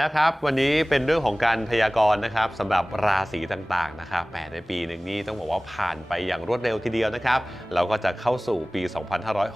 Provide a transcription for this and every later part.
แล้วครับ วันนี้เป็นเรื่องของการพยากรณ์นะครับสำหรับราศีต่างๆนะครับแหมในปีหนึ่งนี้ต้องบอกว่าผ่านไปอย่างรวดเร็วทีเดียวนะครับ เราก็จะเข้าสู่ปี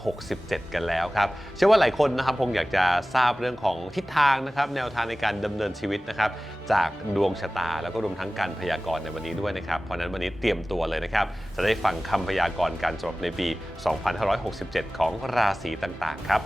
2567 กันแล้วครับ เชื่อว่าหลายคนนะครับคงอยากจะทราบเรื่องของทิศทางนะครับ แนวทางในการดำเนินชีวิตนะครับ จากดวงชะตาแล้วก็รวมทั้งการพยากรณ์ในวันนี้ด้วยนะครับ เพราะนั้นวันนี้เตรียมตัวเลยนะครับ จะได้ฟังคำพยากรณ์การจบในปี 2567 ของราศีต่างๆ ครับ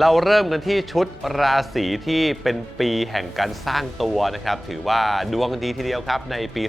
เราเริ่มกันที่ชุดราศีที่เป็นปีแห่งการสร้างตัวนะครับ ถือว่าดวงดีทีเดียวครับในปี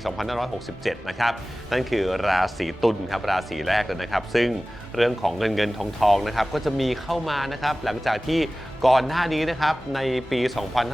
2567 นะครับ นั่นคือราศีตุลครับราศีแรกเลยนะครับ ซึ่งเรื่องของเงินเงินทองทองนะครับก็จะมีเข้ามานะครับ หลังจากที่ก่อนหน้านี้นะครับในปี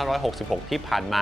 2566 ที่ผ่านมา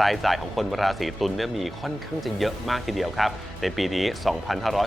รายจ่ายของคนราศีตุลเนี่ยมีค่อนข้างจะเยอะมากทีเดียวครับ ในปีนี้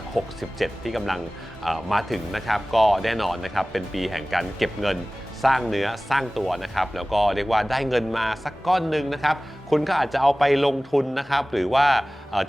2567 ที่กำลังมาถึงนะครับ ก็แน่นอนนะครับเป็นปีแห่งการเก็บเงิน สร้างเนื้อสร้างตัวนะครับแล้วก็เรียกว่าได้เงินมาสักก้อนหนึ่งนะครับคุณก็อาจจะเอาไปลงทุนนะครับหรือว่า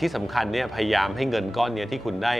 ที่สำคัญเนี่ยพยายามให้เงินก้อนเนี้ยที่คุณได้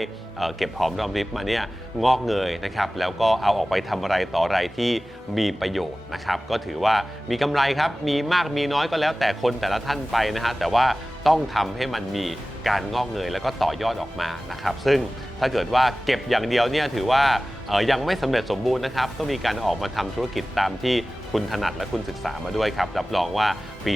เก็บหอมรอมริบมาเนี่ยงอกเงยนะครับแล้วก็เอาออกไปทำอะไรต่ออะไรที่มีประโยชน์นะครับก็ถือว่ามีกำไรครับมีมากมีน้อยก็แล้วแต่คนแต่ละท่านไปนะฮะแต่ว่าต้องทำให้มันมี การงอกเงยแล้วก็ต่อยอดออกมานะครับ ซึ่งถ้าเกิดว่าเก็บอย่างเดียวเนี่ยถือว่าออยังไม่สำเร็จสมบูรณ์นะครับ ก็มีการออกมาทำธุรกิจตามที่คุณถนัดและคุณศึกษามาด้วยครับ รับรองว่าปี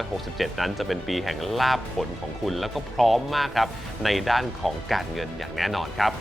2567 นั้นจะเป็นปีแห่งลาบผลของคุณ แล้วก็พร้อมมากครับในด้านของการเงินอย่างแน่นอนครับ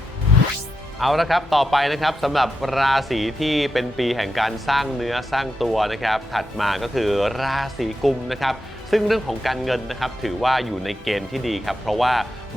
เอาละครับ ต่อไปนะครับสำหรับราศีที่เป็นปีแห่งการสร้างเนื้อสร้างตัวนะครับ ถัดมาก็คือราศีกุมนะครับ ซึ่งเรื่องของการเงินนะครับ ถือว่าอยู่ในเกณฑ์ที่ดีครับ เพราะว่า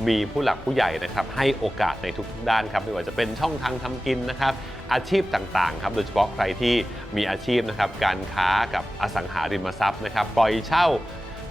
มีผู้หลักผู้ใหญ่นะครับ ให้โอกาสในทุกๆด้านครับ ไม่ว่าจะเป็นช่องทางทำกินนะครับ อาชีพต่างๆครับ โดยเฉพาะใครที่มีอาชีพนะครับ การค้ากับอสังหาริมทรัพย์นะครับ ปล่อยเช่า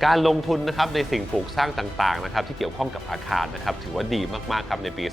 การลงทุนนะครับในสิ่งปลูกสร้างต่างๆนะครับที่เกี่ยวข้องกับอาคารนะครับถือว่าดีมากๆครับในปี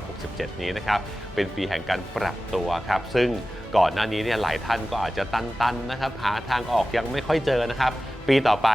2567 นี้นะครับเป็นปีแห่งการปรับตัวครับซึ่งก่อนหน้านี้เนี่ยหลายท่านก็อาจจะตันๆนะครับหาทางออกยังไม่ค่อยเจอนะครับ ปีต่อไป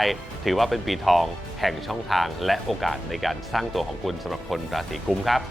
ถือว่าเป็นปีทองแห่งช่องทางและโอกาสในการสร้างตัวของคุณสำหรับคนราศีกุมครับ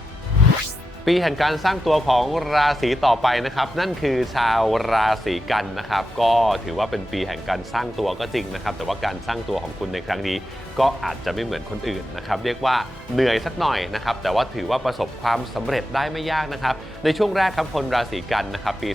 ปีแห่งการสร้างตัวของราศีต่อไปนะครับ นั่นคือชาวราศีกันนะครับ ก็ถือว่าเป็นปีแห่งการสร้างตัวก็จริงนะครับ แต่ว่าการสร้างตัวของคุณในครั้งนี้ ก็อาจจะไม่เหมือนคนอื่นนะครับ เรียกว่าเหนื่อยสักหน่อยนะครับ แต่ว่าถือว่าประสบความสำเร็จได้ไม่ยากนะครับ ในช่วงแรกครับคนราศีกันนะครับปี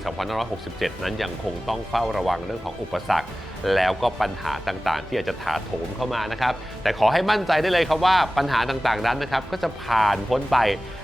2567 นั้นยังคงต้องเฝ้าระวังเรื่องของอุปสรรค แล้วก็ปัญหาต่างๆ ที่อาจจะถาโถมเข้ามานะครับ แต่ขอให้มั่นใจได้เลยครับว่าปัญหาต่างๆนั้นนะครับก็จะผ่านพ้นไป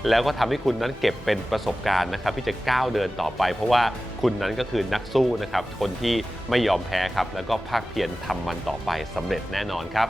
แล้วก็ทำให้คุณนั้นเก็บเป็นประสบการณ์นะครับที่จะก้าวเดินต่อไป เพราะว่าคุณนั้นก็คือนักสู้นะครับคนที่ไม่ยอมแพ้ครับแล้วก็ภาคเพียรทำมันต่อไปสำเร็จแน่นอนครับ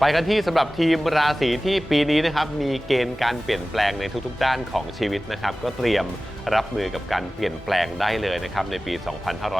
ไปกันที่สำหรับทีมราศีที่ปีนี้นะครับมีเกณฑ์การเปลี่ยนแปลงในทุกๆ ด้านของชีวิตนะครับ ก็เตรียมรับมือกับการเปลี่ยนแปลงได้เลยนะครับในปี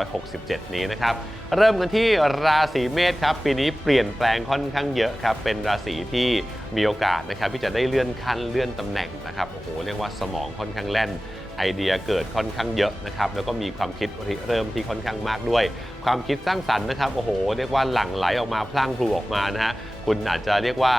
2567 นี้นะครับเริ่มกันที่ราศีเมษครับปีนี้เปลี่ยนแปลงค่อนข้างเยอะครับเป็นราศีที่มีโอกาสนะครับที่จะได้เลื่อนขั้นเลื่อนตำแหน่งนะครับโอ้โหเรียกว่าสมองค่อนข้างแล่น ไอเดียเกิดค่อนข้างเยอะนะครับแล้วก็มีความคิดริเริ่มที่ค่อนข้างมากด้วย ความคิดสร้างสรรค์นะครับโอ้โหเรียกว่าหลั่งไหลออกมาพลั่งพลูออกมานะฮะคุณอาจจะเรียกว่า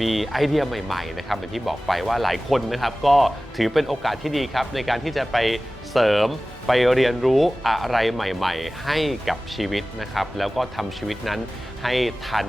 มีไอเดียใหม่ๆนะครับอย่างที่บอกไปว่าหลายคนนะครับก็ถือเป็นโอกาสที่ดีครับในการที่จะไปเสริมไปเรียนรู้อะไรใหม่ ๆ ให้กับชีวิตนะครับแล้วก็ทำชีวิตนั้นให้ทัน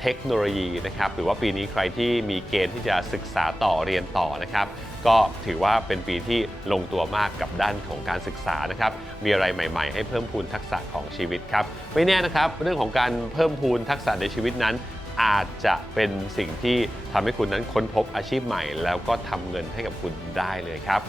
เทคโนโลยีนะครับหรือว่าปีนี้ใครที่มีเกณฑ์ที่จะศึกษาต่อเรียนต่อนะครับ ก็ถือว่าเป็นปีที่ลงตัวมากกับด้านของการศึกษานะครับ มีอะไรใหม่ ๆ ให้เพิ่มพูนทักษะของชีวิตครับไม่แน่นะครับ เรื่องของการเพิ่มพูนทักษะในชีวิตนั้นอาจจะเป็นสิ่งที่ทำให้คุณนั้นค้นพบอาชีพใหม่ แล้วก็ทำเงินให้กับคุณได้เลยครับ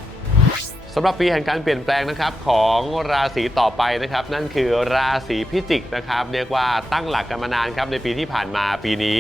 สำหรับปีแห่งการเปลี่ยนแปลงนะครับของราศีต่อไปนะครับ นั่นคือราศีพิจิกนะครับ เรียกว่าตั้งหลักกันมานานครับในปีที่ผ่านมาปีนี้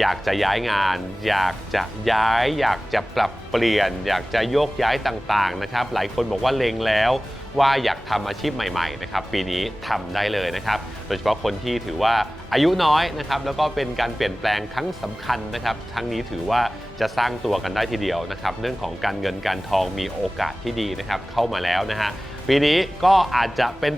อยากจะย้ายงาน อยากจะย้าย อยากจะปรับเปลี่ยน อยากจะโยกย้ายต่างๆนะครับ หลายคนบอกว่าเลงแล้วว่าอยากทำอาชีพใหม่ๆนะครับปีนี้ทำได้เลยนะครับ โดยเฉพาะคนที่ถือว่าอายุน้อยนะครับแล้วก็เป็นการเปลี่ยนแปลงครั้งสำคัญนะครับทั้งนี้ถือว่าจะสร้างตัวกันได้ทีเดียวนะครับเรื่องของการเงินการทองมีโอกาสที่ดีนะครับเข้ามาแล้วนะฮะปีนี้ก็อาจจะเป็น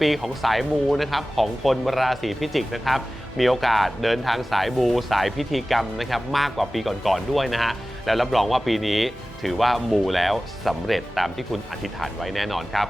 ปีของสายมูนะครับของคนราศีพิจิกนะครับ มีโอกาสเดินทางสายบูสายพิธีกรรมนะครับมากกว่าปีก่อนๆด้วยนะฮะแล้วรับรองว่าปีนี้ถือว่ามูแล้วสำเร็จตามที่คุณอธิษฐานไว้แน่นอนครับ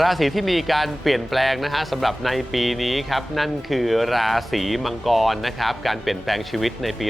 ราศีที่มีการเปลี่ยนแปลงนะฮะสำหรับในปีนี้ครับนั่นคือราศีมังกรนะครับการเปลี่ยนแปลงชีวิตในปี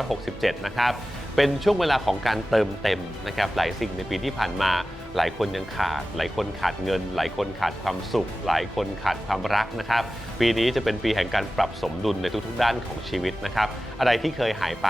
2567 นะครับเป็นช่วงเวลาของการเติมเต็มนะครับหลายสิ่งในปีที่ผ่านมา หลายคนยังขาด หลายคนขาดเงิน หลายคนขาดความสุข หลายคนขาดความรักนะครับ ปีนี้จะเป็นปีแห่งการปรับสมดุลในทุกๆ ด้านของชีวิตนะครับ อะไรที่เคยหายไป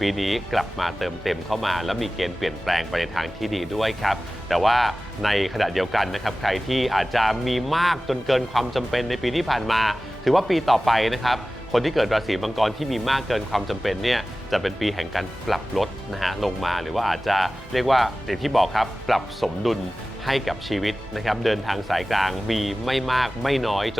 ปีนี้กลับมาเติมเต็มเข้ามา แล้วมีเกณฑ์เปลี่ยนแปลงไปในทางที่ดีด้วยครับ แต่ว่าในขณะเดียวกันนะครับ ใครที่อาจจะมีมากจนเกินความจำเป็นในปีที่ผ่านมา ถือว่าปีต่อไปนะครับ คนที่เกิดราศีมังกรที่มีมากเกินความจำเป็นเนี่ยจะเป็นปีแห่งการปรับลดนะฮะลงมาหรือว่าอาจจะเรียกว่าอย่างที่บอกครับปรับสมดุลให้กับชีวิตนะครับเดินทางสายกลางมีไม่มากไม่น้อยจ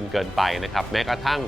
นเกินไปนะครับแม้กระทั่ง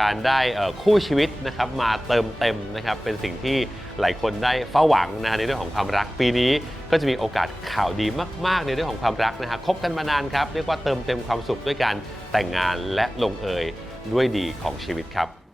การได้คู่ชีวิตนะครับมาเติมเต็มนะครับเป็นสิ่งที่หลายคนได้เฝ้าหวังนะในเรื่องของความรักปีนี้ ก็จะมีโอกาสข่าวดีมาก ๆ ในเรื่องของความรักนะฮะคบกันมานานครับเรียกว่าเติมเต็มความสุขด้วยการแต่งงานและลงเอยด้วยดีของชีวิตครับ